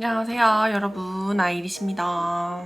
안녕하세요 여러분 아이리시입니다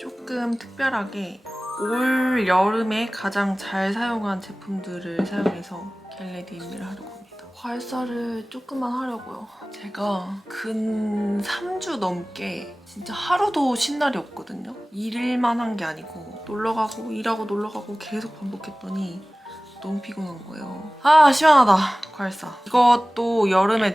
조금 특별하게 올 여름에 가장 잘 사용한 제품들을 사용해서 겟레디 인미를 하려고 합니다 괄사를 조금만 하려고요 제가 근 3주 넘게 진짜 하루도 쉰 날이 없거든요 일만 한 게 아니고 놀러가고 일하고 놀러가고 계속 반복했더니 너무 피곤한 거예요. 아 시원하다 괄사. 이것도 여름에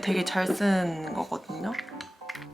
되게 잘 쓴 거거든요.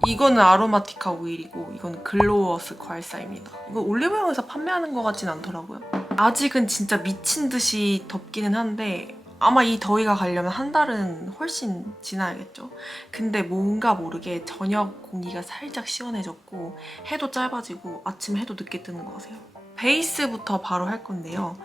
이거는 아로마티카 오일이고 이거는 글로워스 괄사입니다. 이거 올리브영에서 판매하는 것 같진 않더라고요. 아직은 진짜 미친 듯이 덥기는 한데 아마 이 더위가 가려면 한 달은 훨씬 지나야겠죠. 근데 뭔가 모르게 저녁 공기가 살짝 시원해졌고 해도 짧아지고 아침 해도 늦게 뜨는 것 같아요. 베이스부터 바로 할 건데요.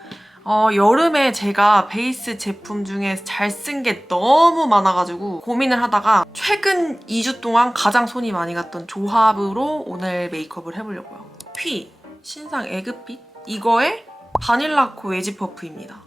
어, 여름에 제가 베이스 제품 중에 잘 쓴 게 너무 많아가지고 고민을 하다가 최근 2주 동안 가장 손이 많이 갔던 조합으로 오늘 메이크업을 해보려고요. 피 신상 에그핏 이거에 바닐라코 웨지 퍼프입니다.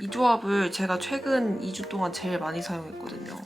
이 조합을 제가 최근 2주 동안 제일 많이 사용했거든요.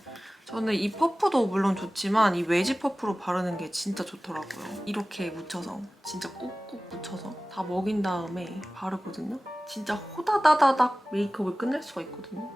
저는 이 퍼프도 물론 좋지만 이 웨지 퍼프로 바르는 게 진짜 좋더라고요. 이렇게 묻혀서 진짜 꾹꾹 묻혀서 다 먹인 다음에 바르거든요. 진짜 호다다다닥 메이크업을 끝낼 수가 있거든요.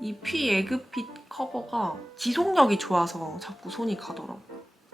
이 피 에그핏 커버가 지속력이 좋아서 자꾸 손이 가더라고요.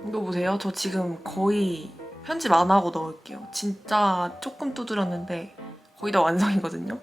이거 보세요. 저 지금 거의 편집 안 하고 넣을게요. 진짜 조금 두드렸는데 거의 다 완성이거든요.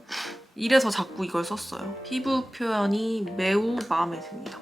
이래서 자꾸 이걸 썼어요. 피부 표현이 매우 마음에 듭니다.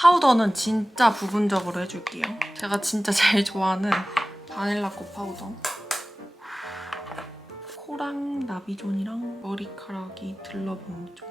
파우더는 진짜 부분적으로 해줄게요. 제가 진짜 제일 좋아하는 바닐라 꽃 파우더. 코랑 나비존이랑 머리카락이 들러붙는 쪽.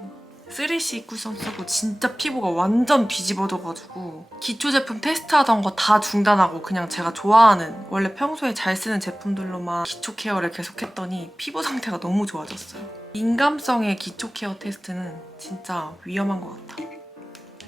3C 쿠션 쓰고 진짜 피부가 완전 뒤집어져가지고 기초 제품 테스트하던 거 다 중단하고 그냥 제가 좋아하는 원래 평소에 잘 쓰는 제품들로만 기초 케어를 계속했더니 피부 상태가 너무 좋아졌어요. 민감성의 기초 케어 테스트는 진짜 위험한 것 같아.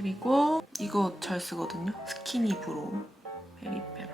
그리고 이거 잘 쓰거든요. 스키니 브로우 베리페라.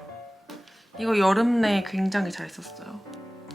이거 여름 내 굉장히 잘 썼어요.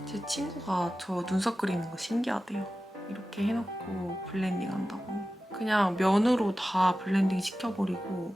제 친구가 저 눈썹 그리는 거 신기하대요. 이렇게 해놓고 블렌딩 한다고. 그냥 면으로 다 블렌딩 시켜버리고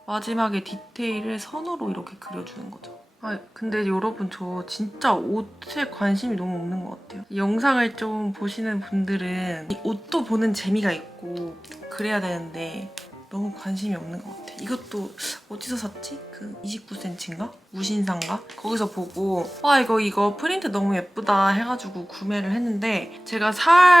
마지막에 디테일을 선으로 이렇게 그려주는 거죠. 아, 근데 여러분 저 진짜 옷에 관심이 너무 없는 것 같아요. 이 영상을 좀 보시는 분들은 이 옷도 보는 재미가 있고 그래야 되는데 너무 관심이 없는 것 같아. 이것도 어디서 샀지? 그 29cm인가? 무신사인가? 거기서 보고 와 이거 이거 프린트 너무 예쁘다 해가지고 구매를 했는데 제가 살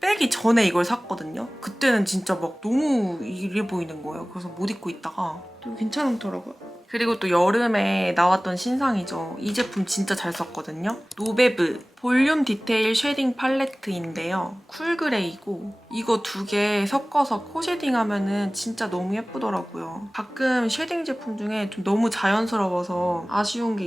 빼기 전에 이걸 샀거든요. 그때는 진짜 막 너무 이래 보이는 거예요. 그래서 못 입고 있다가 또 괜찮더라고요. 그리고 또 여름에 나왔던 신상이죠. 이 제품 진짜 잘 썼거든요. 노베브 볼륨 디테일 쉐딩 팔레트인데요. 쿨그레이고 이거 두 개 섞어서 코 쉐딩 하면 은 진짜 너무 예쁘더라고요. 가끔 쉐딩 제품 중에 좀 너무 자연스러워서 아쉬운 게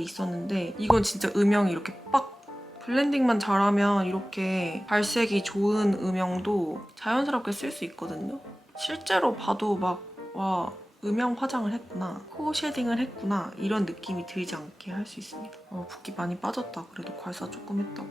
있었는데 이건 진짜 음영이 이렇게 빡 블렌딩만 잘하면 이렇게 발색이 좋은 음영도 자연스럽게 쓸 수 있거든요. 실제로 봐도 막 와 음영 화장을 했구나, 코 쉐딩을 했구나 이런 느낌이 들지 않게 할 수 있습니다. 어, 붓기 많이 빠졌다. 그래도 괄사 조금 했다고.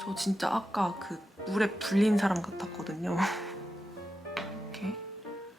저 진짜 아까 그 물에 불린 사람 같았거든요. 이렇게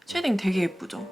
쉐딩 되게 예쁘죠?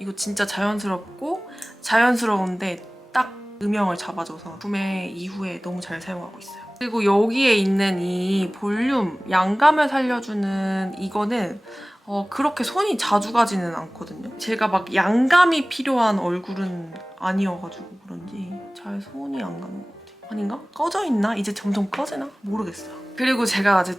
이거 진짜 자연스럽고 자연스러운데 딱 음영을 잡아줘서 구매 이후에 너무 잘 사용하고 있어요. 그리고 여기에 있는 이 볼륨 양감을 살려주는 이거는 어, 그렇게 손이 자주 가지는 않거든요. 제가 막 양감이 필요한 얼굴은 아니어가지고 그런지 잘 손이 안 가는 것 같아요. 아닌가? 꺼져 있나? 이제 점점 꺼지나? 모르겠어요. 그리고 제가 아직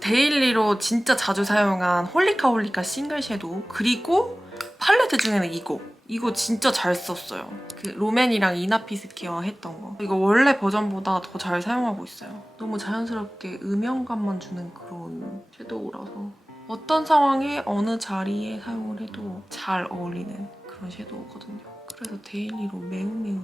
데일리로 진짜 자주 사용한 홀리카 홀리카 싱글 섀도우 그리고 팔레트 중에는 이거 이거 진짜 잘 썼어요. 그 로맨이랑 이나피스 케어 했던 거. 이거 원래 버전보다 더 잘 사용하고 있어요. 너무 자연스럽게 음영감만 주는 그런 섀도우라서 어떤 상황에 어느 자리에 사용을 해도 잘 어울리는 그런 섀도우거든요. 그래서 데일리로 매우 매우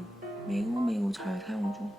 매우 매우 잘 사용 중.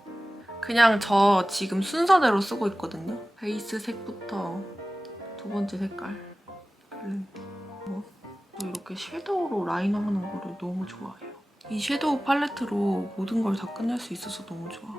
그냥 저 지금 순서대로 쓰고 있거든요. 베이스 색부터 두 번째 색깔 블렌딩. 뭐? 저 이렇게 섀도우로 라이너 하는 거를 너무 좋아해요. 이 섀도우 팔레트로 모든 걸 다 끝낼 수 있어서 너무 좋아.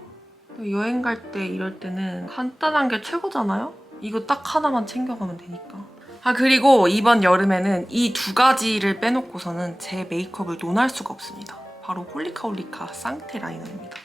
여행 갈 때 이럴 때는 간단한 게 최고잖아요? 이거 딱 하나만 챙겨가면 되니까. 아 그리고 이번 여름에는 이 두 가지를 빼놓고서는 제 메이크업을 논할 수가 없습니다. 바로 홀리카 홀리카 쌍테 라이너입니다.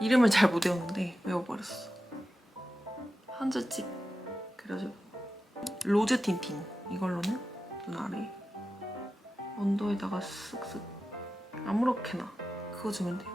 이름을 잘 못 외우는데 외워버렸어. 한 줄씩 그려주고 로즈 틴팅 이걸로는 눈 아래 언더에다가 쓱쓱 아무렇게나 그거 주면 돼요.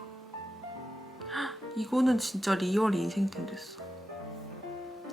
헉, 이거는 진짜 리얼 인생템 됐어.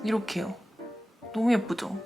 이렇게요. 너무 예쁘죠?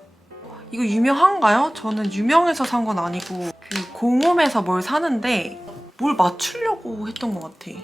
이거 유명한가요? 저는 유명해서 산 건 아니고 그 공홈에서 뭘 사는데 뭘 맞추려고 했던 것 같아.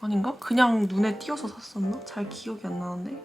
아닌가? 그냥 눈에 띄어서 샀었나? 잘 기억이 안 나는데.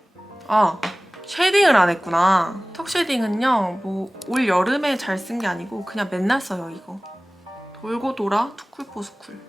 아, 쉐딩을 안 했구나. 턱 쉐딩은요, 뭐 올 여름에 잘 쓴 게 아니고 그냥 맨날 써요, 이거. 돌고 돌아 투쿨포스쿨.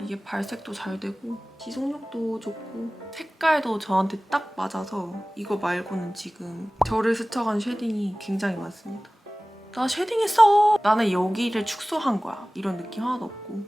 이게 발색도 잘 되고 지속력도 좋고 색깔도 저한테 딱 맞아서 이거 말고는 지금 저를 스쳐간 쉐딩이 굉장히 많습니다. 나 쉐딩했어! 나는 여기를 축소한 거야. 이런 느낌 하나도 없고.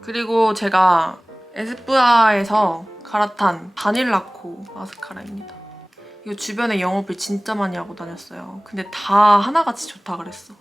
그리고 제가 에스쁘아에서 갈아탄 바닐라코 마스카라입니다. 이거 주변에 영업을 진짜 많이 하고 다녔어요. 근데 다 하나같이 좋다 그랬어.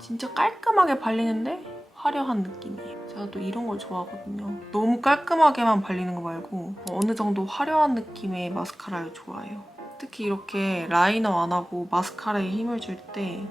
진짜 깔끔하게 발리는데 화려한 느낌이에요. 제가 또 이런 걸 좋아하거든요. 너무 깔끔하게만 발리는 거 말고 어느 정도 화려한 느낌의 마스카라를 좋아해요. 특히 이렇게 라이너 안 하고 마스카라에 힘을 줄 때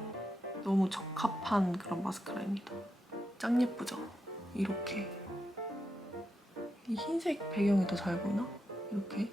너무 적합한 그런 마스카라입니다. 짱 예쁘죠? 이렇게. 이 흰색 배경이 더 잘 보이나? 이렇게.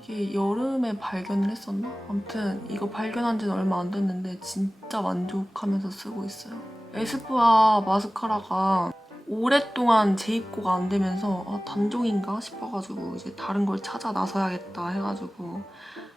이게 여름에 발견을 했었나? 아무튼 이거 발견한 지는 얼마 안 됐는데 진짜 만족하면서 쓰고 있어요. 에스쁘아 마스카라가 오랫동안 재입고가 안 되면서 아, 단종인가 싶어가지고 이제 다른 걸 찾아 나서야겠다 해가지고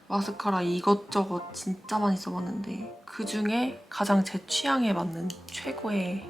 마스카라 이것저것 진짜 많이 써봤는데 그 중에 가장 제 취향에 맞는 최고의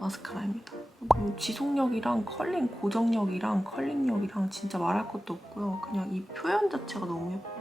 마스카라입니다. 뭐 지속력이랑 컬링 고정력이랑 컬링력이랑 진짜 말할 것도 없고요. 그냥 이 표현 자체가 너무 예뻐요.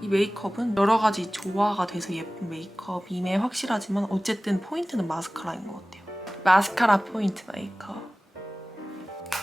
이 메이크업은 여러 가지 조화가 돼서 예쁜 메이크업임에 확실하지만 어쨌든 포인트는 마스카라인 것 같아요. 마스카라 포인트 메이크업.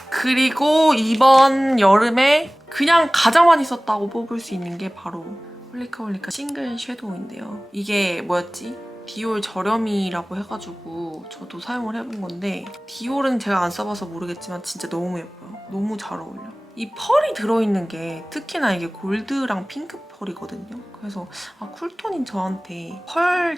그리고 이번 여름에 그냥 가장 많이 썼다고 뽑을 수 있는 게 바로 홀리카 홀리카 싱글 섀도우인데요. 이게 뭐였지? 디올 저렴이라고 해가지고 저도 사용을 해본 건데 디올은 제가 안 써봐서 모르겠지만 진짜 너무 예뻐요. 너무 잘 어울려. 이 펄이 들어있는 게 특히나 이게 골드랑 핑크 펄이거든요. 그래서 아 쿨톤인 저한테 펄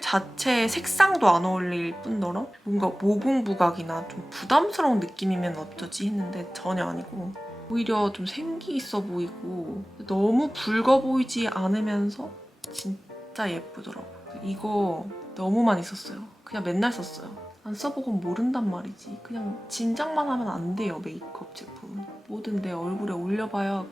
자체 색상도 안 어울릴 뿐더러 뭔가 모공 부각이나 좀 부담스러운 느낌이면 어쩌지 했는데 전혀 아니고 오히려 좀 생기 있어 보이고 너무 붉어 보이지 않으면서 진짜 예쁘더라고요. 이거 너무 많이 썼어요. 그냥 맨날 썼어요. 안 써보고 모른단 말이지. 그냥 진작만 하면 안 돼요, 메이크업 제품. 뭐든 내 얼굴에 올려봐야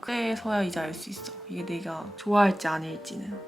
그때서야 이제 알 수 있어. 이게 내가 좋아할지 아닐지는.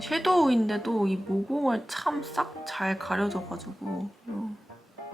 섀도우인데도 이 모공을 참 싹 잘 가려져가지고 어,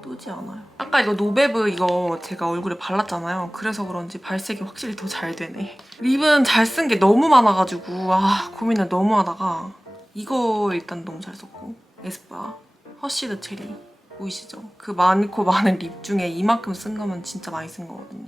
뜨지 않아요. 아까 이거 노베브 이거 제가 얼굴에 발랐잖아요. 그래서 그런지 발색이 확실히 더 잘 되네. 립은 잘 쓴 게 너무 많아가지고 아 고민을 너무 하다가 이거 일단 너무 잘 썼고 에스쁘아 허쉬드 체리 보이시죠? 그 많고 많은 립 중에 이만큼 쓴 거면 진짜 많이 쓴 거거든요.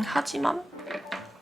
음 하지만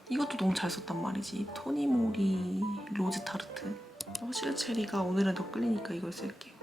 이것도 너무 잘 썼단 말이지. 토니모리 로즈 타르트. 허쉬드 체리가 오늘은 더 끌리니까 이걸 쓸게요.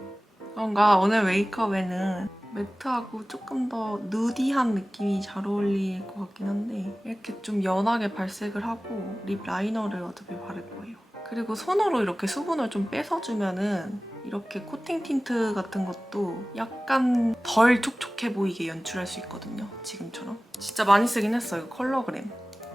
뭔가 오늘 메이크업에는 매트하고 조금 더 누디한 느낌이 잘 어울릴 것 같긴 한데 이렇게 좀 연하게 발색을 하고 립 라이너를 어차피 바를 거예요. 그리고 손으로 이렇게 수분을 좀 뺏어주면은 이렇게 코팅 틴트 같은 것도 약간 덜 촉촉해 보이게 연출할 수 있거든요. 지금처럼. 진짜 많이 쓰긴 했어요. 컬러그램.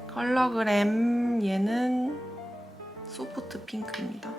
컬러그램 얘는 소프트 핑크입니다.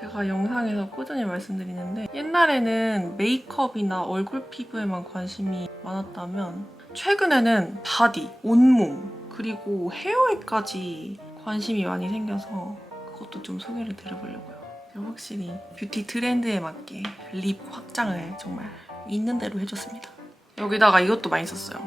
제가 영상에서 꾸준히 말씀드리는데 옛날에는 메이크업이나 얼굴 피부에만 관심이 많았다면 최근에는 바디, 온몸, 그리고 헤어에까지 관심이 많이 생겨서 그것도 좀 소개를 드려보려고요. 확실히 뷰티 트렌드에 맞게 립 확장을 정말 있는 대로 해줬습니다. 여기다가 이것도 많이 썼어요.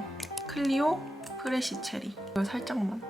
클리오 프레시 체리. 이걸 살짝만.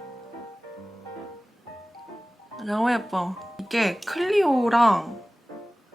너무 예뻐. 이게 클리오랑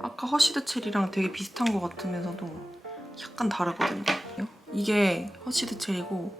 아까 허쉬드 체리랑 되게 비슷한 것 같으면서도 약간 다르거든요. 이게 허쉬드 체리고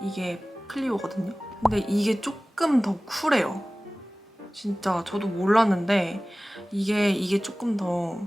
이게 클리오거든요. 근데 이게 조금 더 쿨해요. 진짜 저도 몰랐는데 이게 이게 조금 더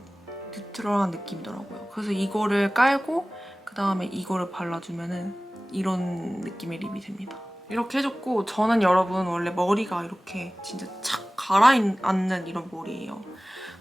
뉴트럴한 느낌이더라고요. 그래서 이거를 깔고 그 다음에 이거를 발라주면은 이런 느낌의 립이 됩니다. 이렇게 해줬고 저는 여러분 원래 머리가 이렇게 진짜 착 가라앉는 이런 머리예요.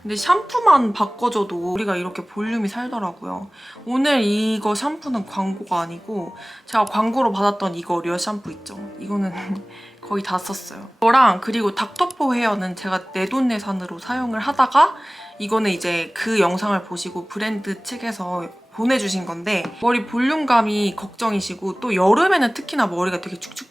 근데 샴푸만 바꿔줘도 머리가 이렇게 볼륨이 살더라고요. 오늘 이거 샴푸는 광고가 아니고 제가 광고로 받았던 이거 리얼 샴푸 있죠? 이거는 거의 다 썼어요. 이거랑 그리고 닥터포 헤어는 제가 내돈내산으로 사용을 하다가 이거는 이제 그 영상을 보시고 브랜드 측에서 보내주신 건데 머리 볼륨감이 걱정이시고 또 여름에는 특히나 머리가 되게 축축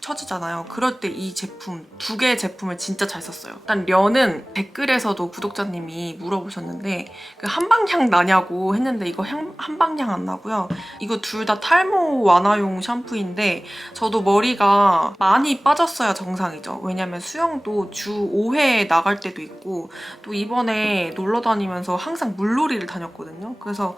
처지잖아요. 그럴 때 이 제품 두 개의 제품을 진짜 잘 썼어요. 일단 련은 댓글에서도 구독자님이 물어보셨는데 그 한방향 나냐고 했는데 이거 향- 한방향 안 나고요. 이거 둘 다 탈모 완화용 샴푸인데 저도 머리가 많이 빠졌어야 정상이죠. 왜냐면 수영도 주 5회 나갈 때도 있고 또 이번에 놀러 다니면서 항상 물놀이를 다녔거든요. 그래서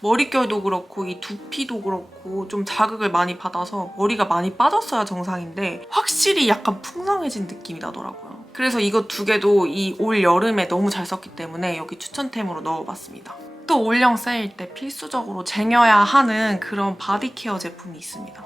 머릿결도 그렇고 이 두피도 그렇고 좀 자극을 많이 받아서 머리가 많이 빠졌어야 정상인데 확실히 약간 풍성해진 느낌이 나더라고요. 그래서 이거 두 개도 이 올 여름에 너무 잘 썼기 때문에 여기 추천템으로 넣어봤습니다. 또 올영 세일 때 필수적으로 쟁여야 하는 그런 바디 케어 제품이 있습니다.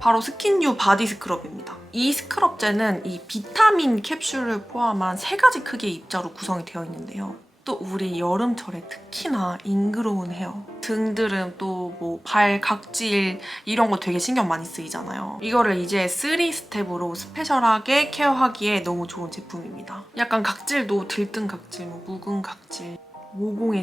바로 스킨유 바디 스크럽입니다. 이 스크럽제는 이 비타민 캡슐을 포함한 세 가지 크기의 입자로 구성이 되어 있는데요. 또 우리 여름철에 특히나 잉그로운 헤어, 등드름 또 뭐 발 각질 이런 거 되게 신경 많이 쓰이잖아요. 이거를 이제 3스텝으로 스페셜하게 케어하기에 너무 좋은 제품입니다. 약간 각질도 들뜬 각질, 뭐 묵은 각질, 모공에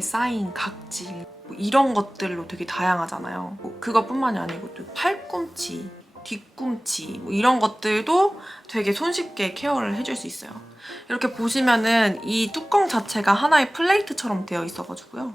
쌓인 각질 뭐 이런 것들로 되게 다양하잖아요. 뭐 그것뿐만이 아니고 또 팔꿈치, 뒤꿈치 뭐 이런 것들도 되게 손쉽게 케어를 해줄 수 있어요. 이렇게 보시면은 이 뚜껑 자체가 하나의 플레이트처럼 되어 있어가지고요.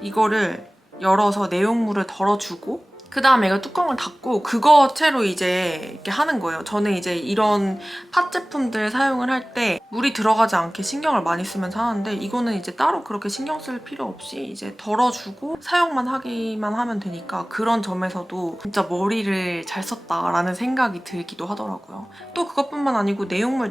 이거를 열어서 내용물을 덜어주고 그 다음에 이거 뚜껑을 닫고 그거 채로 이제 이렇게 하는 거예요. 저는 이제 이런 팟 제품들 사용을 할 때 물이 들어가지 않게 신경을 많이 쓰면서 하는데 이거는 이제 따로 그렇게 신경 쓸 필요 없이 이제 덜어주고 사용만 하기만 하면 되니까 그런 점에서도 진짜 머리를 잘 썼다라는 생각이 들기도 하더라고요. 또 그것뿐만 아니고 내용물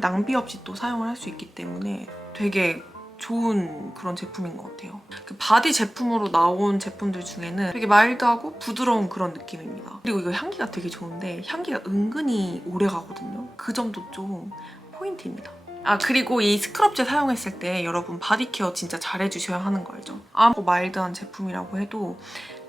낭비 없이 또 사용을 할 수 있기 때문에 되게 좋은 그런 제품인 것 같아요. 그 바디 제품으로 나온 제품들 중에는 되게 마일드하고 부드러운 그런 느낌입니다. 그리고 이거 향기가 되게 좋은데 향기가 은근히 오래 가거든요. 그 점도 좀 포인트입니다. 아 그리고 이 스크럽제 사용했을 때 여러분 바디케어 진짜 잘해주셔야 하는 거 알죠? 아무 마일드한 제품이라고 해도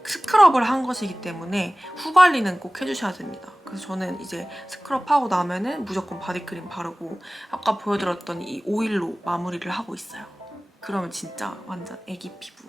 스크럽을 한 것이기 때문에 후관리는 꼭 해주셔야 됩니다. 그래서 저는 이제 스크럽하고 나면은 무조건 바디크림 바르고 아까 보여드렸던 이 오일로 마무리를 하고 있어요. 그러면 진짜 완전 애기 피부.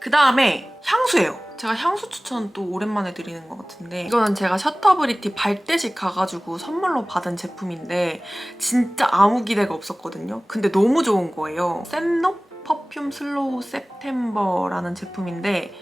그 다음에 향수예요. 제가 향수 추천 또 오랜만에 드리는 것 같은데 이거는 제가 셔터브리티 발대식 가가지고 선물로 받은 제품인데 진짜 아무 기대가 없었거든요. 근데 너무 좋은 거예요. 샘노 퍼퓸 슬로우 september라는 제품인데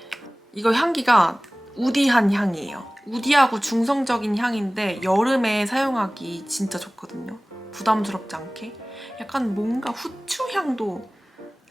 이거 향기가 우디한 향이에요. 우디하고 중성적인 향인데 여름에 사용하기 진짜 좋거든요. 부담스럽지 않게. 약간 뭔가 후추 향도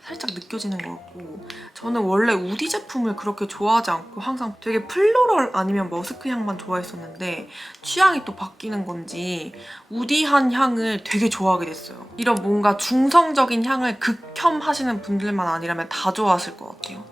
살짝 느껴지는 것 같고 저는 원래 우디 제품을 그렇게 좋아하지 않고 항상 되게 플로럴 아니면 머스크 향만 좋아했었는데 취향이 또 바뀌는 건지 우디한 향을 되게 좋아하게 됐어요. 이런 뭔가 중성적인 향을 극혐하시는 분들만 아니라면 다 좋아하실 것 같아요.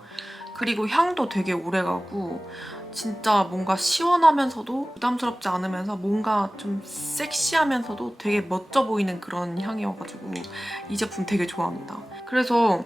그리고 향도 되게 오래가고 진짜 뭔가 시원하면서도 부담스럽지 않으면서 뭔가 좀 섹시하면서도 되게 멋져 보이는 그런 향이어가지고 이 제품 되게 좋아합니다. 그래서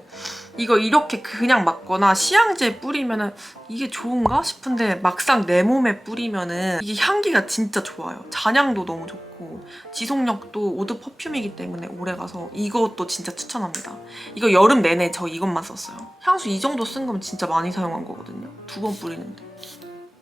이거 이렇게 그냥 맞거나 시향제 뿌리면은 이게 좋은가 싶은데 막상 내 몸에 뿌리면은 이게 향기가 진짜 좋아요. 잔향도 너무 좋고 지속력도 오드 퍼퓸이기 때문에 오래가서 이것도 진짜 추천합니다. 이거 여름 내내 저 이것만 썼어요. 향수 이 정도 쓴 거면 진짜 많이 사용한 거거든요. 두 번 뿌리는데.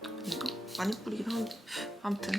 아닌가? 많이 뿌리긴 하는데. 아무튼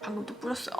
방금 또 뿌렸어요.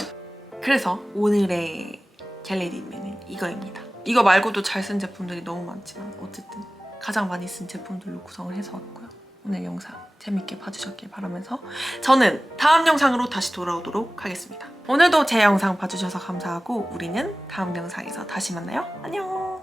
그래서 오늘의 겟레디맨은 이거입니다. 이거 말고도 잘 쓴 제품들이 너무 많지만 어쨌든 가장 많이 쓴 제품들로 구성을 해서 왔고요. 오늘 영상 재밌게 봐주셨길 바라면서 저는 다음 영상으로 다시 돌아오도록 하겠습니다. 오늘도 제 영상 봐주셔서 감사하고 우리는 다음 영상에서 다시 만나요. 안녕.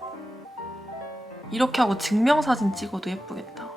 이렇게 하고 증명사진 찍어도 예쁘겠다.